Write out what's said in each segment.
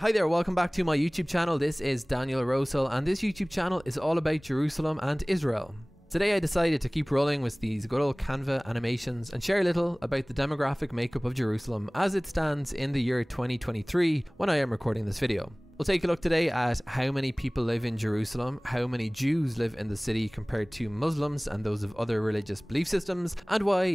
Hi there, welcome back to my YouTube channel. This is Daniel Rosehill, and this YouTube channel is all about Jerusalem and Israel. Today I decided to keep rolling with these good old Canva animations and share a little about the demographic makeup of Jerusalem as it stands in the year 2023 when I am recording this video. We'll take a look today at how many people live in Jerusalem, how many Jews live in the city compared to Muslims and those of other religious belief systems, and why,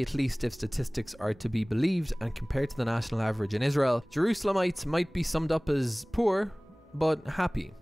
at least if statistics are to be believed and compared to the national average in Israel, Jerusalemites might be summed up as poor but happy.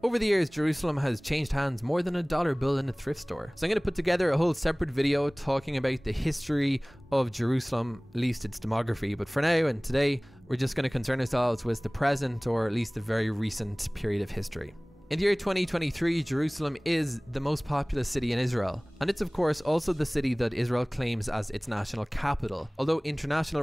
Over the years, Jerusalem has changed hands more than a dollar bill in a thrift store. So I'm going to put together a whole separate video talking about the history of Jerusalem, at least its demography. But for now and today, we're just going to concern ourselves with the present or at least the very recent period of history. In the year 2023, Jerusalem is the most populous city in Israel, and it's of course also the city that Israel claims as its national capital, although international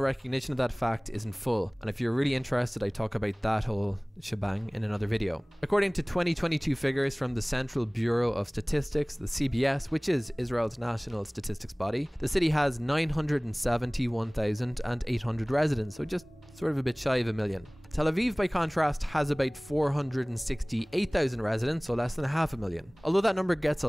recognition of that fact isn't full, and if you're really interested I talk about that whole shebang in another video. According to 2022 figures from the Central Bureau of Statistics, the CBS, which is Israel's national statistics body, the city has 971,800 residents, so just sort of a bit shy of a million. Tel Aviv, by contrast, has about 468,000 residents, so less than half a million. Although that number gets a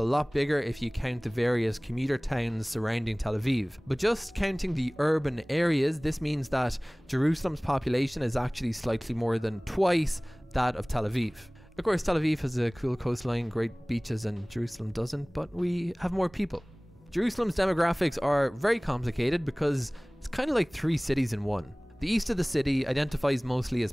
lot bigger if you count the various commuter towns surrounding Tel Aviv. But just counting the urban areas, this means that Jerusalem's population is actually slightly more than twice that of Tel Aviv. Of course, Tel Aviv has a cool coastline, great beaches, and Jerusalem doesn't, but we have more people. Jerusalem's demographics are very complicated because it's kind of like three cities in one. The east of the city identifies mostly as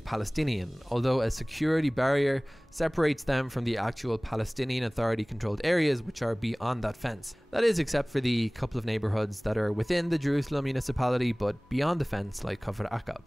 Palestinian, although a security barrier separates them from the actual Palestinian Authority controlled areas which are beyond that fence. That is, except for the couple of neighborhoods that are within the Jerusalem municipality but beyond the fence, like Kafr Aqab.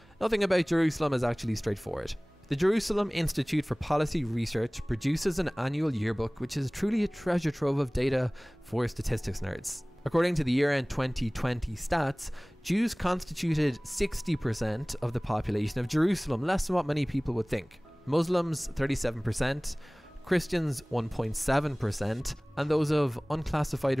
Nothing about Jerusalem is actually straightforward. The Jerusalem Institute for Policy Research produces an annual yearbook which is truly a treasure trove of data for statistics nerds. According to the year end 2020 stats, Jews constituted 60% of the population of Jerusalem, less than what many people would think. Muslims, 37%, Christians, 1.7%, and those of unclassified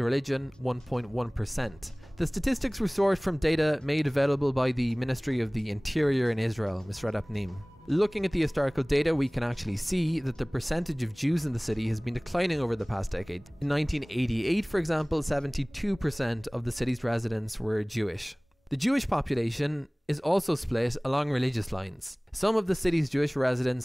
religion, 1.1%. The statistics were sourced from data made available by the Ministry of the Interior in Israel, Misrad HaPnim. Looking at the historical data, we can actually see that the percentage of Jews in the city has been declining over the past decade. In 1988, for example, 72% of the city's residents were Jewish. The Jewish population is also split along religious lines. Some of the city's Jewish residents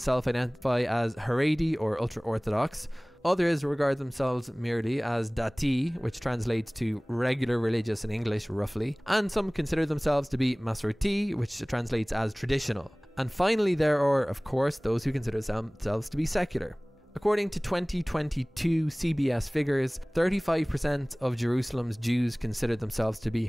self identify as Haredi or ultra Orthodox. Others regard themselves merely as Dati, which translates to regular religious in English roughly. And some consider themselves to be Masorti, which translates as traditional. And finally, there are, of course, those who consider themselves to be secular. According to 2022 CBS figures, 35% of Jerusalem's Jews consider themselves to be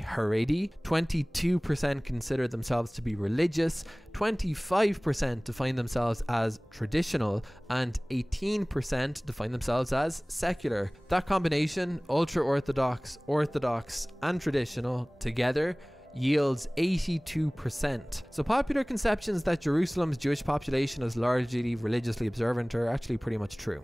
Haredi, 22% consider themselves to be religious, 25% define themselves as traditional, and 18% define themselves as secular. That combination, ultra orthodox, orthodox, and traditional, together yields 82%. So popular conceptions that Jerusalem's Jewish population is largely religiously observant are actually pretty much true.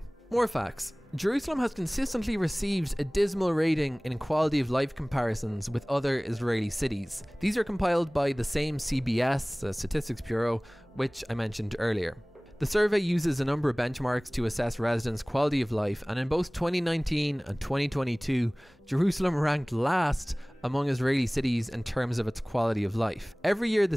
More facts. Jerusalem has consistently received a dismal rating in quality of life comparisons with other Israeli cities. These are compiled by the same CBS, the Statistics Bureau, which I mentioned earlier. The survey uses a number of benchmarks to assess residents' quality of life, and in both 2019 and 2022, Jerusalem ranked last among Israeli cities in terms of its quality of life. Every year, the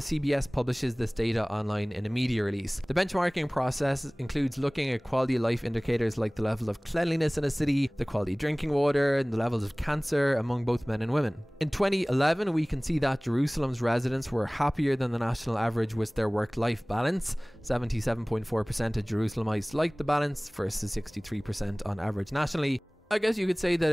CBS publishes this data online in a media release. The benchmarking process includes looking at quality of life indicators like the level of cleanliness in a city, the quality of drinking water, and the levels of cancer among both men and women. In 2011, we can see that Jerusalem's residents were happier than the national average with their work life balance. 77.4% of Jerusalemites liked the balance versus 63% on average nationally. I guess you could say that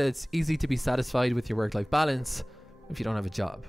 it's easy to be satisfied with your work life balance if you don't have a job.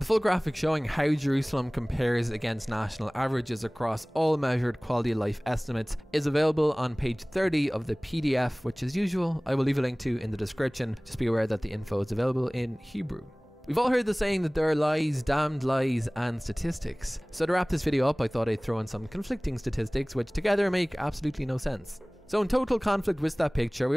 The full graphic showing how Jerusalem compares against national averages across all measured quality of life estimates is available on page 30 of the PDF, which as usual, I will leave a link to in the description. Just be aware that the info is available in Hebrew. We've all heard the saying that there are lies, damned lies, and statistics. So to wrap this video up, I thought I'd throw in some conflicting statistics which together make absolutely no sense. So in total conflict with that picture, we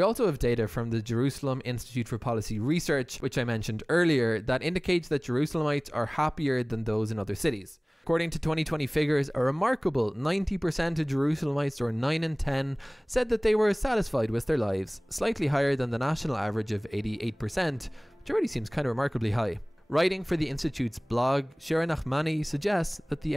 also have data from the Jerusalem Institute for Policy Research, which I mentioned earlier, that indicates that Jerusalemites are happier than those in other cities. According to 2020 figures, a remarkable 90% of Jerusalemites, or 9 in 10, said that they were satisfied with their lives, slightly higher than the national average of 88%, which already seems kind of remarkably high. Writing for the Institute's blog, Shira Nachmani suggests that the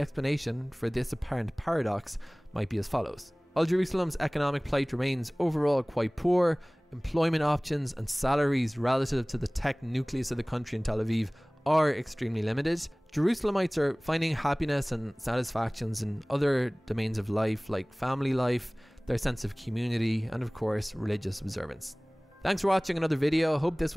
explanation for this apparent paradox might be as follows. While Jerusalem's economic plight remains overall quite poor, employment options and salaries relative to the tech nucleus of the country in Tel Aviv are extremely limited. Jerusalemites are finding happiness and satisfactions in other domains of life like family life, their sense of community, and of course, religious observance. Thanks for watching another video. Hope this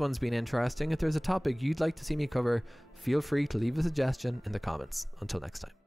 one's been interesting. If there's a topic you'd like to see me cover, feel free to leave a suggestion in the comments. Until next time.